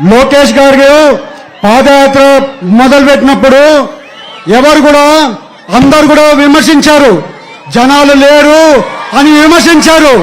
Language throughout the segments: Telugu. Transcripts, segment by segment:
లోకేష్ గారు పాదయాత్ర మొదలుపెట్టినప్పుడు ఎవరు కూడా అందరు కూడా విమర్శించారు. జనాలు లేరు అని విమర్శించారు.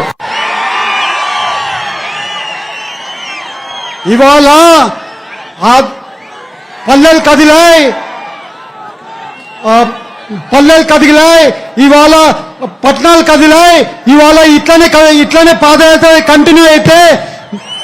ఇవాళ ఆ పల్లెలు కదిలాయి. పల్లెలు కదిలాయి. ఇవాళ పట్టణాలు కదిలాయి. ఇవాళ ఇట్లనే ఇట్లనే పాదయాత్ర కంటిన్యూ అయితే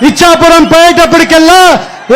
ఇచ్చాపురం పోయేటప్పటికెల్లా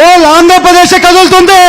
ఓల్ ఆంధ్రప్రదేశ్ కదులుతుంది.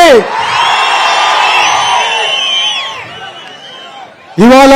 ఇవాళ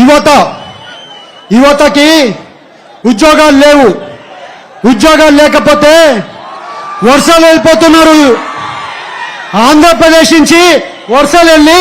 యువత యువతకి ఉద్యోగాలు లేవు. ఉద్యోగాలు లేకపోతే వర్షాలు వెళ్ళిపోతున్నారు. ఆంధ్రప్రదేశ్ నుంచి వర్షాలు వెళ్ళి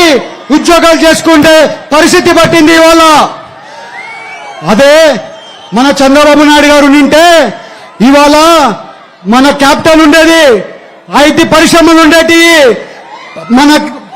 ఉద్యోగాలు చేసుకుంటే పరిస్థితి పట్టింది ఇవాళ. అదే మన చంద్రబాబు నాయుడు గారు నింటే ఇవాళ మన క్యాపిటల్ ఉండేది ఐటీ పరిశ్రమలు ఉండేటి మన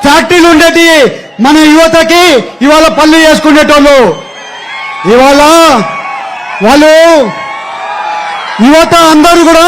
ఫ్యాక్టరీలు ఉండేటి మన యువతకి ఇవాళ పనులు చేసుకునేటోళ్ళు. ఇవాళ వాళ్ళు యువత అందరూ కూడా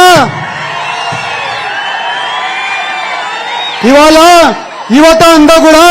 ఇవాళ యువత అందరూ కూడా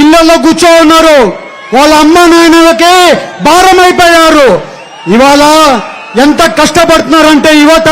ఇళ్ళలో కూర్చో ఉన్నారు వాళ్ళ అమ్మ నాయనలకి భారం అయిపోయారు ఇవాళ ఎంత కష్టపడుతున్నారంటే యువత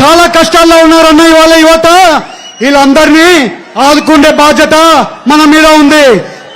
చాలా కష్టాల్లో ఉన్నారన్న ఇవాళ యువత. వీళ్ళందరినీ ఆదుకునే బాధ్యత మన మీద ఉంది.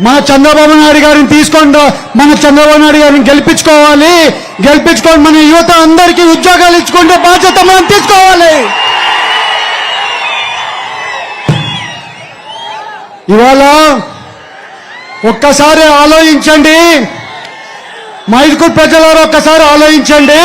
మన చంద్రబాబు నాయుడు గారిని తీసుకొని మన చంద్రబాబు నాయుడు గారిని గెలిపించుకోవాలి. గెలిపించుకొని మన యువత అందరికీ ఉద్యోగాలు ఇచ్చుకుంటే బాధ్యత మనం తీసుకోవాలి. ఇవాళ ఒక్కసారి ఆలోచించండి. మైదుకూరు ప్రజలారు ఒక్కసారి ఆలోచించండి.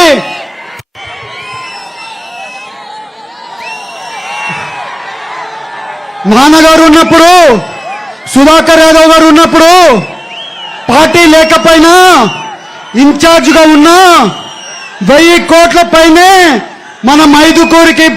నాన్నగారు ఉన్నప్పుడు సుధాకర్ యాదవ్ గారు ఉన్నప్పుడు పార్టీ లేకపోయినా ఇన్ఛార్జ్గా ఉన్నా వెయ్యి కోట్ల పైనే మన మైదుకూరికి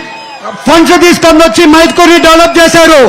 ఫండ్స్ తీసుకొని వచ్చి మైదుకూరిని డెవలప్ చేశారు.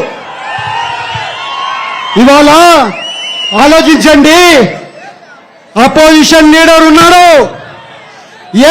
ఇవాళ ఆలోచించండి. అపోజిషన్ లీడర్ ఉన్నారు.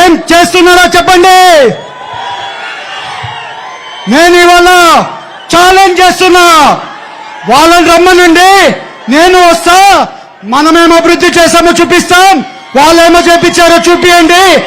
ఏం చేస్తున్నారో చెప్పండి. నేను ఇవాళ ఛాలెంజ్ చేస్తున్నా. వాళ్ళని రమ్మనండి. నేను వస్తా. మనమేమో అభివృద్ధి చేశామో చూపిస్తాం. వాళ్ళేమో చేపించారో చూపియండి.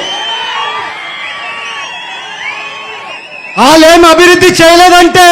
వాళ్ళేం అభివృద్ధి చేయలేదంటే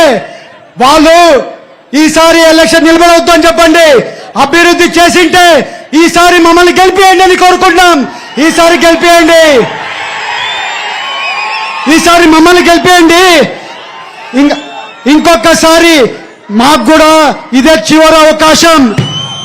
వాళ్ళు ఈసారి ఎలక్షన్ నిలబడవద్దని చెప్పండి. అభివృద్ధి చేసింటే ఈసారి మమ్మల్ని గెలిపియండి అని కోరుకుంటున్నాం. ఈసారి గెలిపియండి. ఈసారి మమ్మల్ని గెలిపియండి. ఇంకా ఇంకొకసారి మాకు కూడా ఇదే చివరి అవకాశం.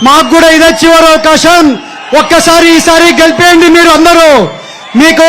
మాకు కూడా ఇదే చివరి అవకాశం. ఒక్కసారి ఈసారి గెలిపేయండి మీరు అందరూ. మీకు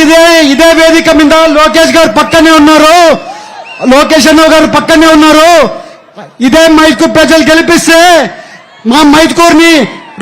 ఇదే ఇదే వేదిక మీద లోకేష్ గారు పక్కనే ఉన్నారు. లోకేష్ అన్న గారు పక్కనే ఉన్నారు. ఇదే మైకు ప్రజలు గెలిపిస్తే మా మైత్కూర్ని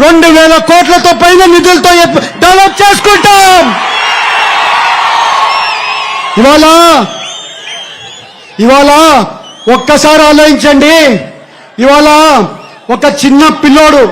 రెండు వేల కోట్లతో పైన నిధులతో డెవలప్ చేసుకుంటాం. ఇవాళ ఇవాళ ఒక్కసారి ఆలోచించండి. ఇవాళ ఒక చిన్న పిల్లోడు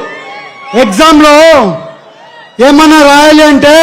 ఎగ్జామ్లో ఏమన్నా రాయాలి అంటే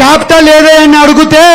క్యాపిటల్ ఏదే అని అడిగితే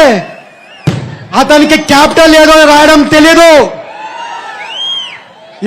అతనికి క్యాపిటల్ ఏదో రాయడం తెలియదు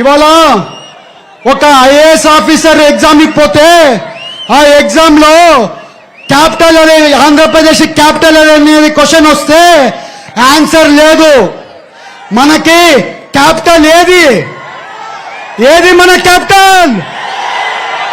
ఇవాళ ఒక ఐఏఎస్ ఆఫీసర్ ఎగ్జామ్కి పోతే ఆ ఎగ్జామ్లో క్యాపిటల్ అనేది ఆంధ్రప్రదేశ్ క్యాపిటల్ అనేది క్వశ్చన్ వస్తే ఆన్సర్ లేదు. మనకి క్యాపిటల్ ఏది? ఏది మన క్యాపిటల్?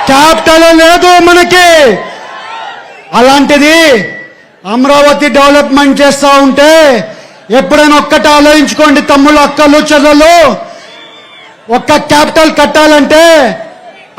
క్యాపిటల్ లేదు మనకి. అలాంటిది అమరావతి డెవలప్మెంట్ చేస్తూ ఉంటే ఎప్పుడైనా ఒక్కటి ఆలోచించుకోండి తమ్ముళ్ళు అక్కలు చెల్లెలు ఒక్క క్యాపిటల్ కట్టాలంటే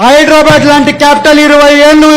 హైదరాబాద్ లాంటి క్యాపిటల్ ఇరవై ఏళ్ళు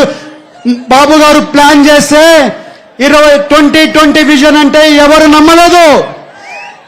బాబు గారు ప్లాన్ చేస్తే ఇరవై ట్వంటీ ట్వంటీ విజన్ అంటే ఎవరు నమ్మలేదు.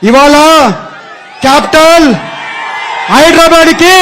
ఇవాళ క్యాపిటల్ హైదరాబాద్కి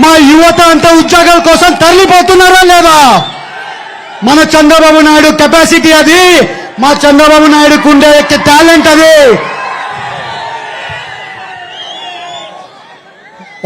మా యువత అంతా ఉద్యోగాల కోసం తరలిపోతున్నారా లేదా? మన చంద్రబాబు నాయుడు కెపాసిటీ అది. మా చంద్రబాబు నాయుడుకు ఉండే టాలెంట్ అది.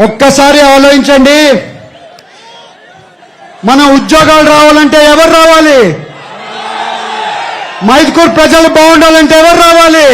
ఒక్కసారి ఆలోచించండి. మన ఉద్యోగాలు రావాలంటే ఎవరు రావాలి? మైదుకూరు ప్రజలు బాగుండాలంటే ఎవరు రావాలి?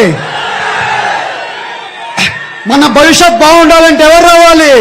మన భవిష్యత్ బాగుండాలంటే ఎవరు రావాలి?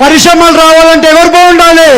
పరిశ్రమలు రావాలంటే ఎవరు బాగుండాలి?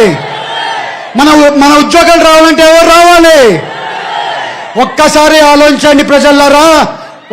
మన మన ఉద్యోగాలు రావాలంటే ఎవరు రావాలి? ఒక్కసారి ఆలోచించండి ప్రజలారా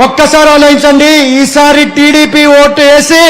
ఒక్కసారి ఆలోచించండి. ఈసారి టీడీపీ ఓటు వేసి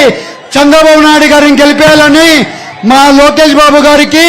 చంద్రబాబు నాయుడు గారిని గెలిపేయాలని మా లోకేష్ బాబు గారికి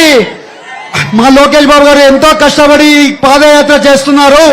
మా లోకేష్ బాబు గారు ఎంతో కష్టపడి ఈ పాదయాత్ర చేస్తున్నారు.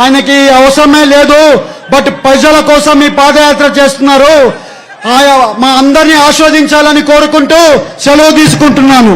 ఆయనకి అవసరమే లేదు బట్ ప్రజల కోసం ఈ పాదయాత్ర చేస్తున్నారు. ఆయా మా అందరినీ ఆస్వాదించాలని కోరుకుంటూ సెలవు తీసుకుంటున్నాను.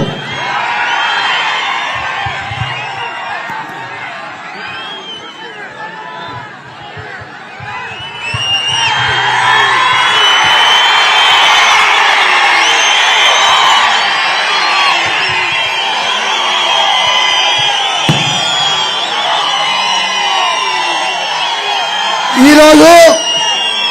tirou